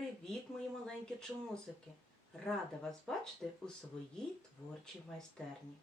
Привіт, мої маленькі чомусики! Рада вас бачити у своїй творчій майстерні.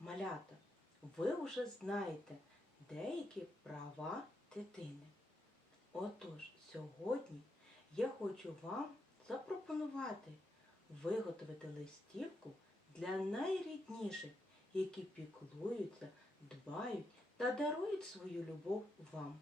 Малята, ви вже знаєте деякі права дитини. Отож, сьогодні я хочу вам запропонувати виготовити листівку для найрідніших, які піклуються, дбають та дарують свою любов вам.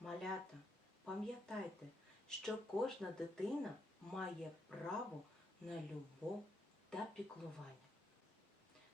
Малята, пам'ятайте, що кожна дитина має право на любов та піклування.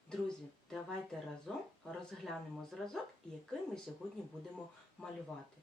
Друзі, давайте разом розглянемо зразок, який ми сьогодні будемо малювати.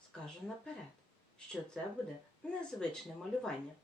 Скажу наперед, що це буде незвичне малювання.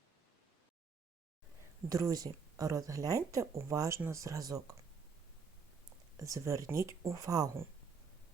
Друзі, розгляньте уважно зразок. Зверніть увагу,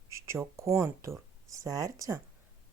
що контур серця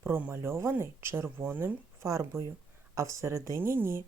промальований червоною фарбою, а всередині ні.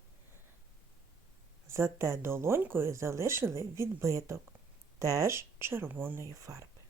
Зате долонькою залишили відбиток теж червоної фарби.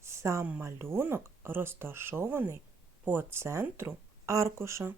Сам малюнок розташований по центру аркуша.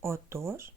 Отож,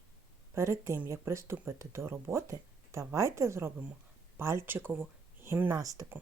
перед тим як приступити до роботи, давайте зробимо пальчикову гімнастику.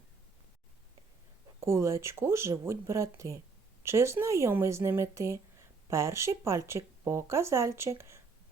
В кулачку живуть брати. Чи знайомий з ними ти? Перший пальчик показальчик,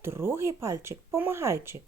другий пальчик помагайчик,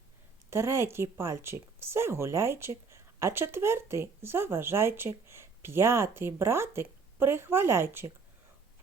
третій пальчик все гуляйчик, а четвертий заважайчик, п'ятий братик прихваляйчик.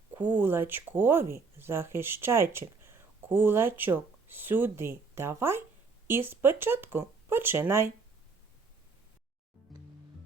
Кулачкові захищайчик, кулачок сюди давай і спочатку починай.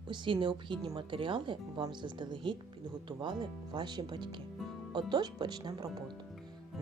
Усі необхідні матеріали вам заздалегідь підготували ваші батьки. Отож почнемо роботу.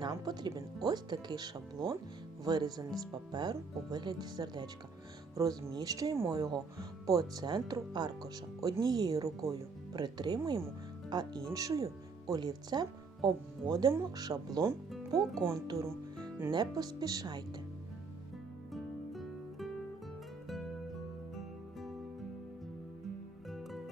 Нам потрібен ось такий шаблон, вирізаний з паперу у вигляді сердечка. Розміщуємо його по центру аркуша. Однією рукою притримуємо, а іншою олівцем обводимо шаблон по контуру. Не поспішайте.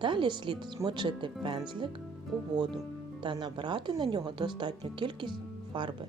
Далі слід змочити пензлик у воду та набрати на нього достатню кількість фарби.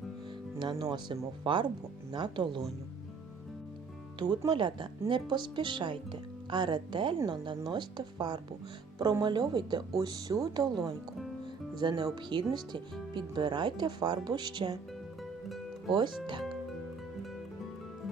Наносимо фарбу на долоню. Тут малята не поспішайте, а ретельно наносьте фарбу, промальовуйте усю долоньку. За необхідності підбирайте фарбу ще. Ось так.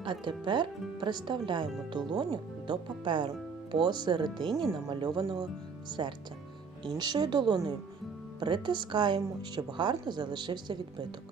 А тепер приставляємо долоню до паперу посередині намальованого серця. Іншою долоною притискаємо, щоб гарно залишився відбиток.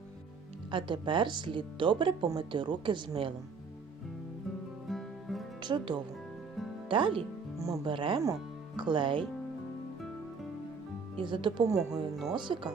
А тепер слід добре помити руки з милом. Чудово! Далі ми беремо клей і за допомогою носика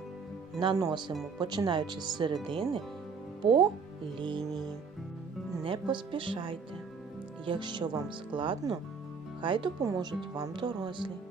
наносимо, починаючи з середини, по лінії. Не поспішайте. Якщо вам складно, хай допоможуть вам дорослі.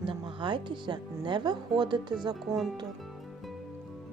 Намагайтеся не виходити за контур.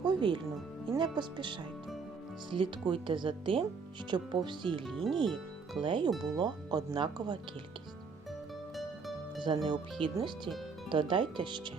Повільно і не поспішайте. Слідкуйте за тим, щоб по всій лінії клею було однакова кількість. За необхідності додайте ще.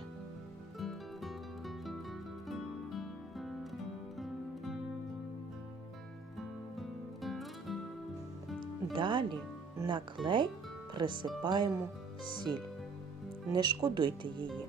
Далі на клей присипаємо сіль. Не шкодуйте її.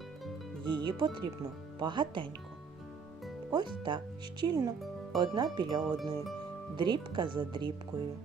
Її потрібно багатенько. Ось так, щільно, одна біля одної, дрібка за дрібкою.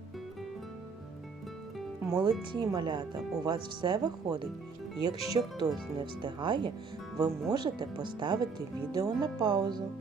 Молодці малята, у вас все виходить. Якщо хтось не встигає, ви можете поставити відео на паузу.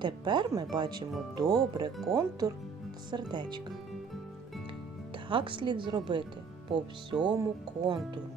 Тепер ми бачимо добре контур сердечка. Так слід зробити по всьому контуру.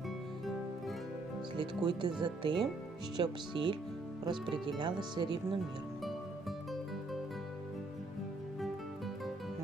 Слідкуйте за тим, щоб сіль розподілялася рівномірно.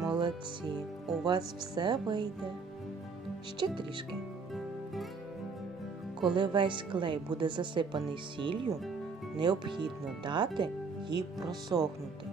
Молодці, у вас все вийде. Ще трішки. Коли весь клей буде засипаний сіллю, необхідно дати їй просохнути.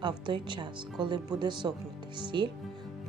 А в той час, коли буде сохнути сіль,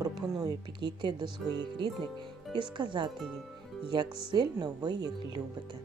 пропоную підійти до своїх рідних і сказати їм, як сильно ви їх любите.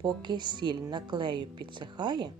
Поки сіль на клею підсихає,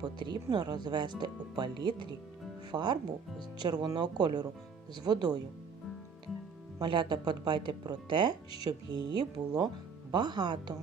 потрібно розвести у палітрі фарбу з червоного кольору з водою. Малята подбайте про те, щоб її було багато.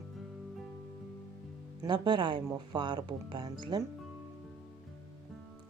Набираємо фарбу пензлем,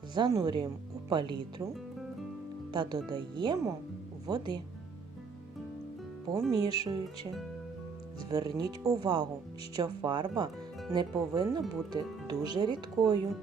занурюємо у палітру та додаємо води. Помішуючи, зверніть увагу, що фарба не повинна бути дуже рідкою.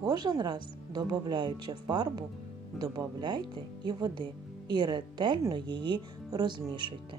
Кожен раз, додаючи фарбу, додавайте і води і ретельно її розмішуйте.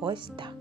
Ось так.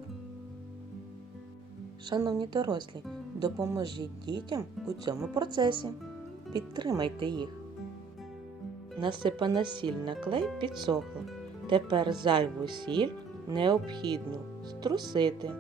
Шановні дорослі, допоможіть дітям у цьому процесі. Підтримайте їх. Насипана сіль на клей підсохла. Тепер зайву сіль необхідно струсити.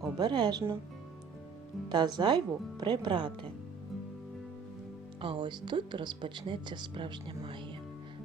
Обережно. Та зайву прибрати. А ось тут розпочнеться справжня магія.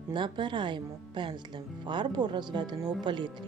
Набираємо пензлем фарбу, розведену у палітрі,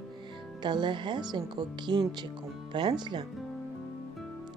та легесенько кінчиком пензля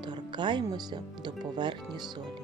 торкаємося до поверхні солі.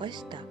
Ось так.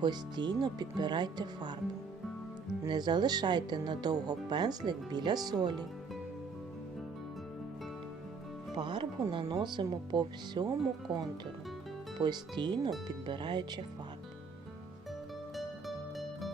Постійно підбирайте фарбу. Не залишайте надовго пензлик біля солі. Фарбу наносимо по всьому контуру, постійно підбираючи фарбу.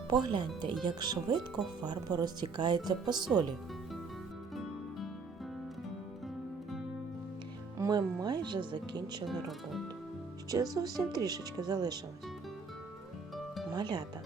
Погляньте, як швидко фарба розтікається по солі. Ми майже закінчили роботу. Ще зовсім трішечки залишилось. Малята,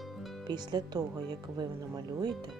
після того, як ви намалюєте,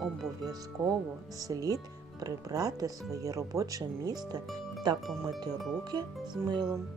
обов'язково слід прибрати своє робоче місце та помити руки з милом.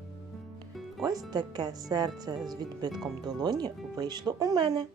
Ось таке серце з відбитком долоні вийшло у мене.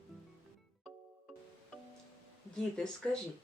Діти, скажіть,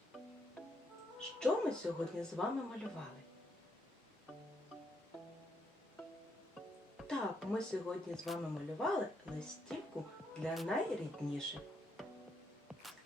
що ми сьогодні з вами малювали? Так, ми сьогодні з вами малювали листівку для найрідніших.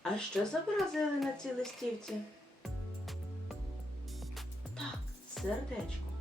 А що зобразили на цій листівці? Так, сердечко.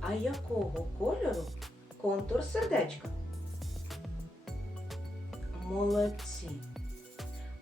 А якого кольору контур сердечка? Молодці!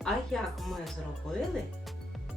А як ми зробили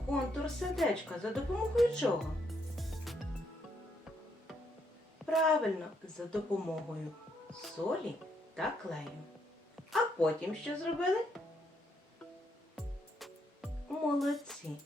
контур сердечка за допомогою чого? Правильно, за допомогою солі та клею. А потім що зробили? Молодці!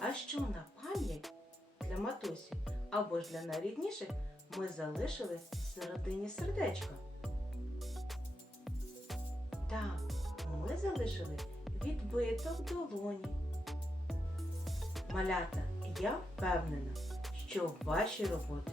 А що на пам'ять для матусі або ж для найрідніших ми залишили всередині сердечка? Так, ми залишили відбиток долоні. Малята, я впевнена, що ваші роботи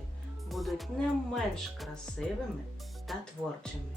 будуть не менш красивими та творчими.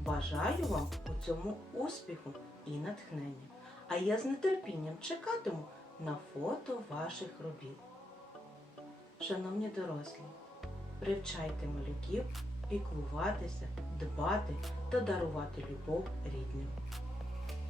Бажаю вам у цьому успіху і натхнення. А я з нетерпінням чекатиму на фото ваших робіт. Шановні дорослі, привчайте малюків піклуватися, дбати та дарувати любов рідним.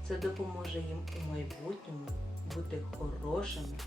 Це допоможе їм у майбутньому бути хорошими,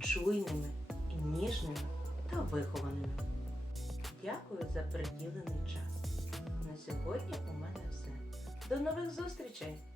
чуйними, ніжними та вихованими. Дякую за приділений час. На сьогодні у мене все. До нових зустрічей!